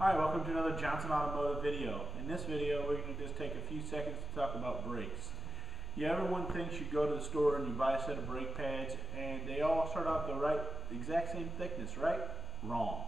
Hi, welcome to another Johnson Automotive video. In this video, we're going to just take a few seconds to talk about brakes. You everyone thinks you go to the store and you buy a set of brake pads and they all start out the right, exact same thickness, right? Wrong.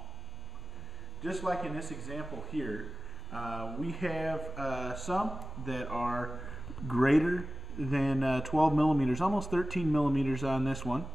Just like in this example here, uh, we have uh, some that are greater than uh, 12 millimeters, almost 13 millimeters on this one.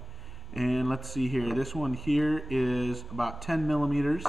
And let's see here, this one here is about 10 millimeters.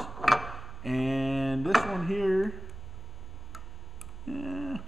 And this one here eh,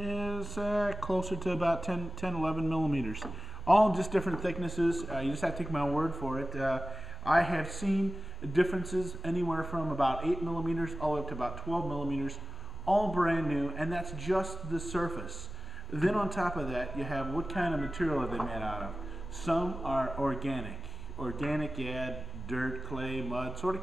is uh, closer to about 10, 10, 11 millimeters. All just different thicknesses. Uh, you just have to take my word for it. Uh, I have seen differences anywhere from about 8 millimeters all the way up to about 12 millimeters, all brand new, and that's just the surface. Then on top of that, you have what kind of material are they made out of? Some are organic. Organic, yeah, dirt, clay, mud, sort of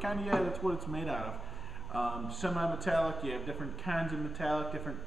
kind of, yeah, that's what it's made out of. Um, semi-metallic, you have different kinds of metallic, different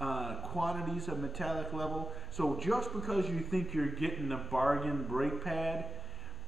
uh, quantities of metallic level. So just because you think you're getting a bargain brake pad,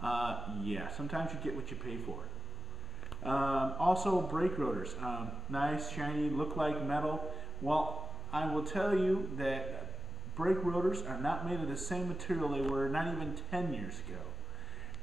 uh, yeah, sometimes you get what you pay for. Um, also, brake rotors, um, nice, shiny, look like metal. Well, I will tell you that brake rotors are not made of the same material they were not even 10 years ago.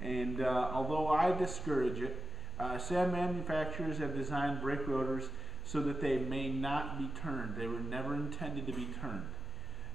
And uh, although I discourage it, uh, some manufacturers have designed brake rotors so that they may not be turned. They were never intended to be turned.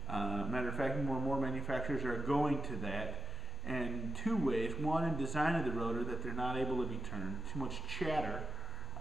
Uh, matter of fact, more and more manufacturers are going to that. And two ways. One, in design of the rotor, that they're not able to be turned. Too much chatter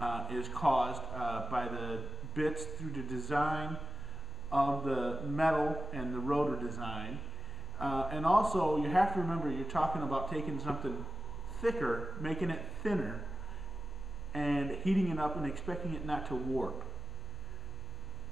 uh, is caused uh, by the bits through the design of the metal and the rotor design. Uh, and also, you have to remember you're talking about taking something thicker, making it thinner, and heating it up and expecting it not to warp.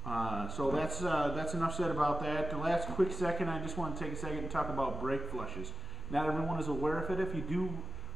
Uh, so that's uh, that's enough said about that. The last quick second, I just want to take a second and talk about brake flushes. Not everyone is aware of it. If you do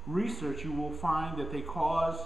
research, you will find that they cause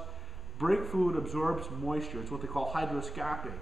brake fluid absorbs moisture. It's what they call hygroscopic.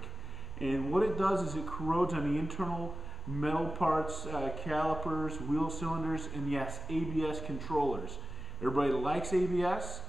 And what it does is it corrodes on the internal metal parts, uh, calipers, wheel cylinders, and yes, ABS controllers. Everybody likes ABS.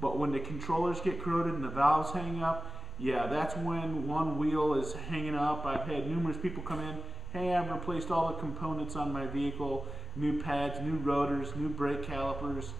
But when the controllers get corroded and the valves hang up, yeah, that's when one wheel is hanging up. I've had numerous people come in, hey, I've replaced all the components on my vehicle, new pads, new rotors, new brake calipers,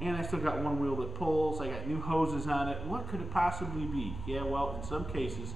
and I still got one wheel that pulls, I got new hoses on it. What could it possibly be? Yeah, well, in some cases,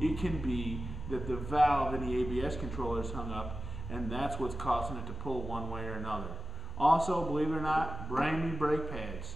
it can be that the valve in the ABS controller is hung up, and that's what's causing it to pull one way or another. Also, believe it or not, brand new brake pads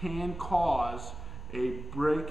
can cause a brake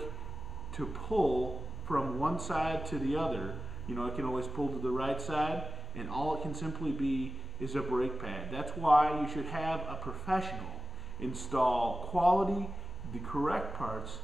to pull from one side to the other. You know, it can always pull to the right side, and all it can simply be is a brake pad. That's why you should have a professional install quality, the correct parts,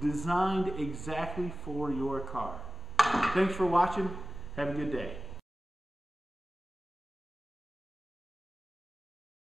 designed exactly for your car. Thanks for watching. Have a good day.